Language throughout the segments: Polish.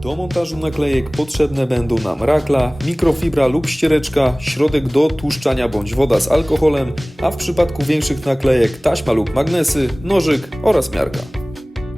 Do montażu naklejek potrzebne będą nam rakla, mikrofibra lub ściereczka, środek do tłuszczania bądź woda z alkoholem, a w przypadku większych naklejek taśma lub magnesy, nożyk oraz miarka.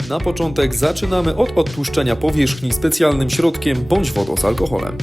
Na początek zaczynamy od odtłuszczenia powierzchni specjalnym środkiem bądź wodą z alkoholem.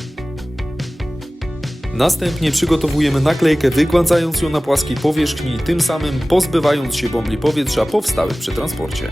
Następnie przygotowujemy naklejkę wygładzając ją na płaskiej powierzchni, tym samym pozbywając się bąbli powietrza powstałych przy transporcie.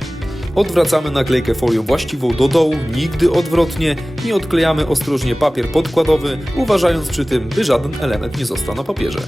Odwracamy naklejkę folią właściwą do dołu, nigdy odwrotnie i odklejamy ostrożnie papier podkładowy, uważając przy tym, by żaden element nie został na papierze.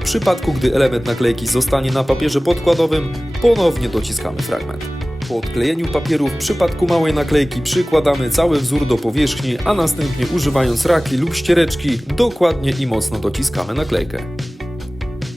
W przypadku, gdy element naklejki zostanie na papierze podkładowym, ponownie dociskamy fragment. Po odklejeniu papieru w przypadku małej naklejki przykładamy cały wzór do powierzchni, a następnie używając rakli lub ściereczki dokładnie i mocno dociskamy naklejkę.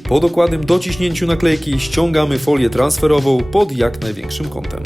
Po dokładnym dociśnięciu naklejki ściągamy folię transferową pod jak największym kątem.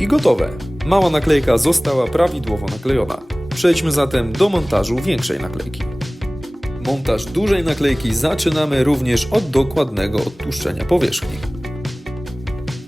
I gotowe! Mała naklejka została prawidłowo naklejona. Przejdźmy zatem do montażu większej naklejki. Montaż dużej naklejki zaczynamy również od dokładnego odtłuszczenia powierzchni.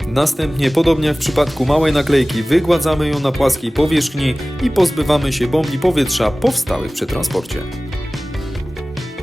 Następnie, podobnie jak w przypadku małej naklejki, wygładzamy ją na płaskiej powierzchni i pozbywamy się bąbli powietrza powstałych przy transporcie.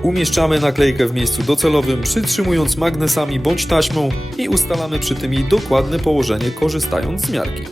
Umieszczamy naklejkę w miejscu docelowym, przytrzymując magnesami bądź taśmą i ustalamy przy tym jej dokładne położenie, korzystając z miarki.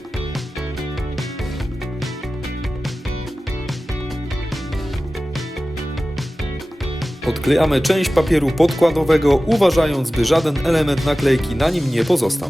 Odklejamy część papieru podkładowego, uważając, by żaden element naklejki na nim nie pozostał.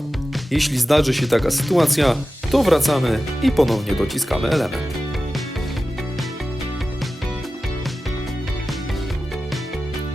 Jeśli zdarzy się taka sytuacja, to wracamy i ponownie dociskamy element.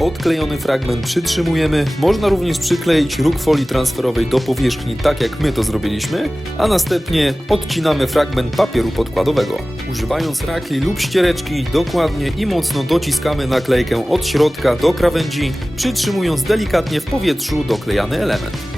Odklejony fragment przytrzymujemy. Można również przykleić róg folii transferowej do powierzchni, tak jak my to zrobiliśmy, a następnie odcinamy fragment papieru podkładowego. Używając rakli lub ściereczki, dokładnie i mocno dociskamy naklejkę od środka do krawędzi, przytrzymując delikatnie w powietrzu doklejany element.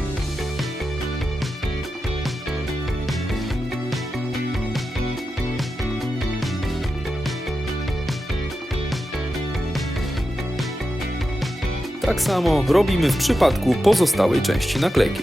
Tak samo robimy w przypadku pozostałej części naklejki.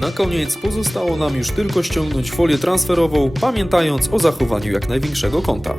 Na koniec pozostało nam już tylko ściągnąć folię transferową, pamiętając o zachowaniu jak największego kąta.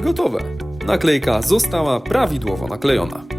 Gotowe. Naklejka została prawidłowo naklejona.